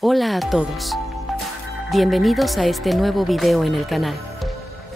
Hola a todos. Bienvenidos a este nuevo video en el canal.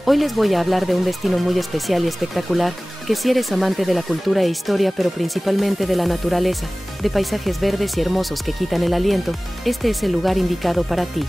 Hoy les voy a hablar de un destino muy especial y espectacular, que si eres amante de la cultura e historia pero principalmente de la naturaleza, de paisajes verdes y hermosos que quitan el aliento, este es el lugar indicado para ti.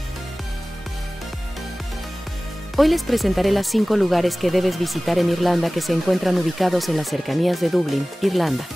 Hoy les presentaré las 5 lugares que debes visitar en Irlanda que se encuentran ubicados en las cercanías de Dublín, Irlanda.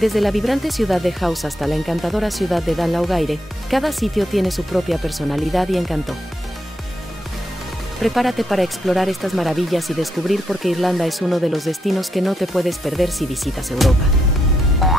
Desde la vibrante ciudad de House hasta la encantadora ciudad de Danlaugaire, cada sitio tiene su propia personalidad y encanto. Prepárate para explorar estas maravillas y descubrir por qué Irlanda es uno de los destinos que no te puedes perder si visitas Europa.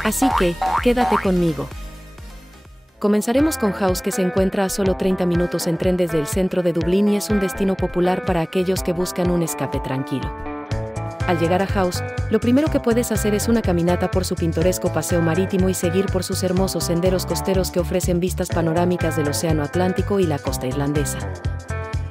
Así que, quédate conmigo. Comenzaremos con House que se encuentra a solo 30 minutos en tren desde el centro de Dublín y es un destino popular para aquellos que buscan un escape tranquilo. Al llegar a House, lo primero que puedes hacer es una caminata por su pintoresco paseo marítimo y seguir por sus hermosos senderos costeros que ofrecen vistas panorámicas del Océano Atlántico y la costa irlandesa.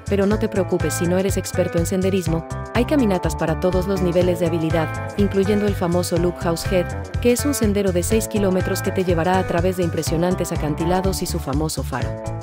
Pero no te preocupes si no eres experto en senderismo, hay caminatas para todos los niveles de habilidad, incluyendo el famoso Loop House Head, que es un sendero de 6 kilómetros que te llevará a través de impresionantes acantilados y su famoso faro.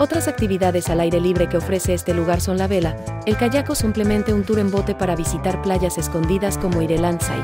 Otras actividades al aire libre que ofrece este lugar son la vela, el kayak o simplemente un tour en bote para visitar playas escondidas como Irelandside.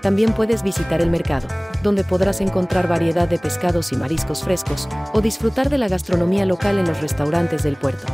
También puedes visitar el mercado, donde podrás encontrar variedad de pescados y mariscos frescos, o disfrutar de la gastronomía local en los restaurantes del puerto.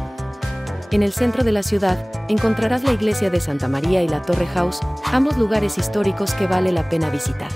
En el centro de la ciudad, encontrarás la iglesia de Santa María y la Torre House, ambos lugares históricos que vale la pena visitar.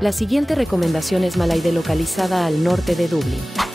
La siguiente recomendación es Malaide localizada al norte de Dublín.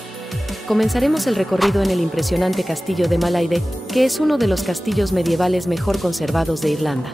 Comenzaremos el recorrido en el impresionante castillo de Malaide, que es uno de los castillos medievales mejor conservados de Irlanda.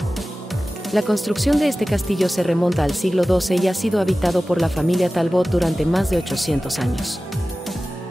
La construcción de este castillo se remonta al siglo XII y ha sido habitado por la familia Talbot durante más de 800 años.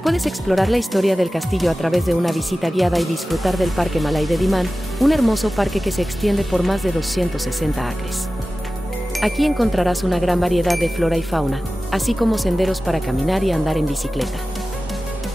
Puedes explorar la historia del castillo a través de una visita guiada y disfrutar del Parque Malaide Dimán, un hermoso parque que se extiende por más de 260 acres. Aquí encontrarás una gran variedad de flora y fauna, así como senderos para caminar y andar en bicicleta.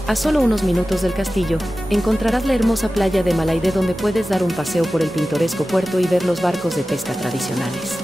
A solo unos minutos del castillo, encontrarás la hermosa playa de Malaide donde puedes dar un paseo por el pintoresco puerto y ver los barcos de pesca tradicionales.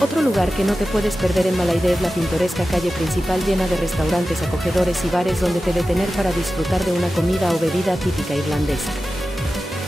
Otro lugar que no te puedes perder en Malaide es la pintoresca calle principal llena de restaurantes acogedores y bares donde te detener para disfrutar de una comida o bebida típica irlandesa.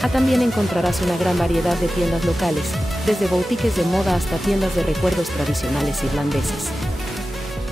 Ah, también encontrarás una gran variedad de tiendas locales, desde boutiques de moda hasta tiendas de recuerdos tradicionales irlandeses.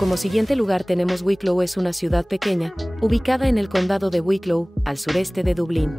Como siguiente lugar tenemos Wicklow es una ciudad pequeña, ubicada en el condado de Wicklow, al sureste de Dublín.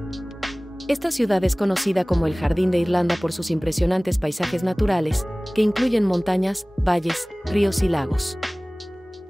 Esta ciudad es conocida como el Jardín de Irlanda por sus impresionantes paisajes naturales, que incluyen montañas, valles, ríos y lagos,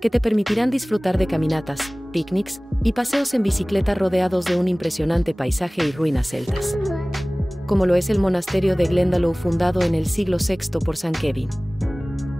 que te permitirán disfrutar de caminatas, picnics y paseos en bicicleta rodeados de un impresionante paisaje y ruinas celtas. Como lo es el monasterio de Glendalough fundado en el siglo VI por San Kevin.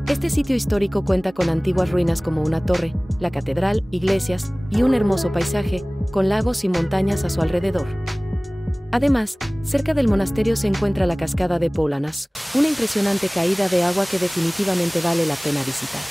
Este sitio histórico cuenta con antiguas ruinas como una torre, la catedral, iglesias y un hermoso paisaje, con lagos y montañas a su alrededor. Además, cerca del monasterio se encuentra la cascada de Polanas, una impresionante caída de agua que definitivamente vale la pena visitar.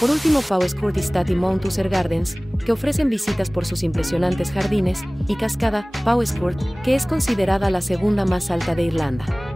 Por último, Powescourt Estate y Mount User Gardens, que ofrecen visitas por sus impresionantes jardines, y cascada, Powescourt, que es considerada la segunda más alta de Irlanda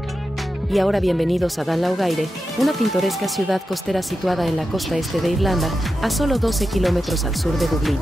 y ahora bienvenidos a Danlaugaire, una pintoresca ciudad costera situada en la costa este de Irlanda, a solo 12 kilómetros al sur de Dublín.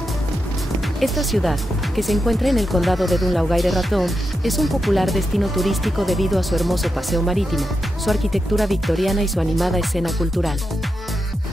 Esta ciudad, que se encuentra en el condado de Dunlaugaire Ratón, es un popular destino turístico debido a su hermoso paseo marítimo, su arquitectura victoriana y su animada escena cultural.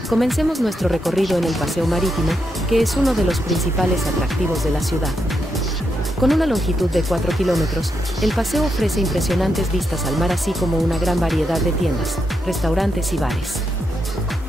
Comencemos nuestro recorrido en el paseo marítimo, que es uno de los principales atractivos de la ciudad. Con una longitud de 4 kilómetros, el paseo ofrece impresionantes vistas al mar así como una gran variedad de tiendas, restaurantes y bares.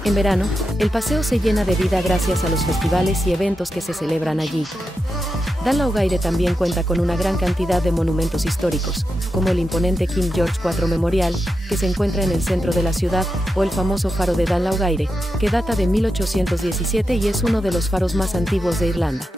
En verano, el paseo se llena de vida gracias a los festivales y eventos que se celebran allí. Danlaugaire también cuenta con una gran cantidad de monumentos históricos, como el imponente King George IV Memorial, que se encuentra en el centro de la ciudad, o el famoso faro de Danlaugaire, que data de 1817 y es uno de los faros más antiguos de Irlanda.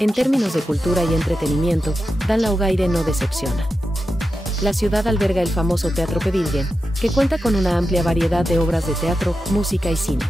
En términos de cultura y entretenimiento, Danlaugaire no decepciona. La ciudad alberga el famoso Teatro Pavilion, que cuenta con una amplia variedad de obras de teatro, música y cine.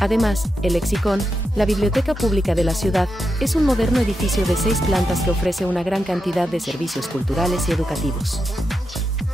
Además, el Lexicon, la biblioteca pública de la ciudad, es un moderno edificio de seis plantas que ofrece una gran cantidad de servicios culturales y educativos.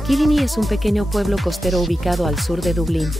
Killiney es un pequeño pueblo costero ubicado al sur de Dublín.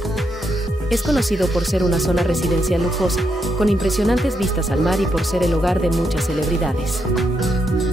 Es conocido por ser una zona residencial lujosa, con impresionantes vistas al mar y por ser el hogar de muchas celebridades.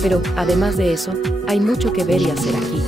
Pero, además de eso, hay mucho que ver y hacer aquí.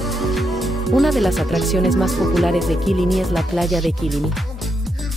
Una de las atracciones más populares de Kilini es la playa de Kilini.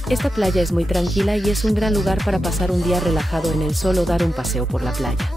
Esta playa es muy tranquila y es un gran lugar para pasar un día relajado en el sol o dar un paseo por la playa.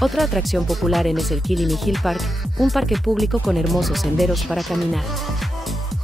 Otra atracción popular en es el Kilini Hill Park, un parque público con hermosos senderos para caminar.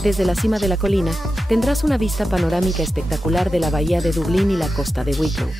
Desde la cima de la colina, tendrás una vista panorámica espectacular de la bahía de Dublín y la costa de Wicklow.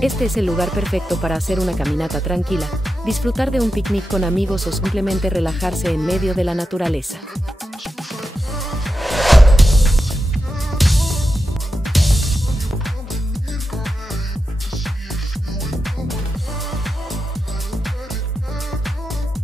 Este es el lugar perfecto para hacer una caminata tranquila, disfrutar de un picnic con amigos o simplemente relajarse en medio de la naturaleza.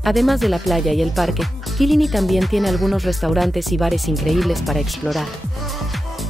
Además de la playa y el parque, Kilini también tiene algunos restaurantes y bares increíbles para explorar.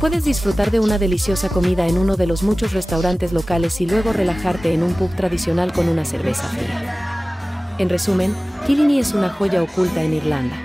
Puedes disfrutar de una deliciosa comida en uno de los muchos restaurantes locales y luego relajarte en un pub tradicional con una cerveza fría. En resumen, Kilini es una joya oculta en Irlanda.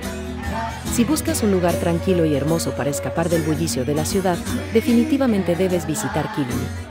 Si buscas un lugar tranquilo y hermoso para escapar del bullicio de la ciudad, definitivamente debes visitar Kilini.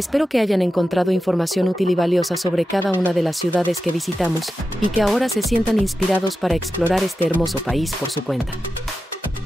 Espero que hayan encontrado información útil y valiosa sobre cada una de las ciudades que visitamos, y que ahora se sientan inspirados para explorar este hermoso país por su cuenta.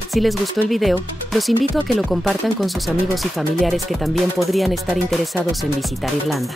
Si les gustó el video, los invito a que lo compartan con sus amigos y familiares que también podrían estar interesados en visitar Irlanda.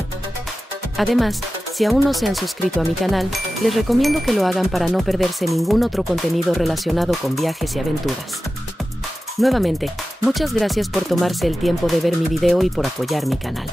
Además, si aún no se han suscrito a mi canal, les recomiendo que lo hagan para no perderse ningún otro contenido relacionado con viajes y aventuras. Nuevamente, muchas gracias por tomarse el tiempo de ver mi video y por apoyar mi canal.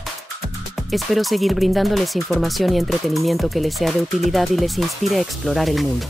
Espero seguir brindándoles información y entretenimiento que les sea de utilidad y les inspire a explorar el mundo.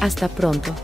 Hasta pronto.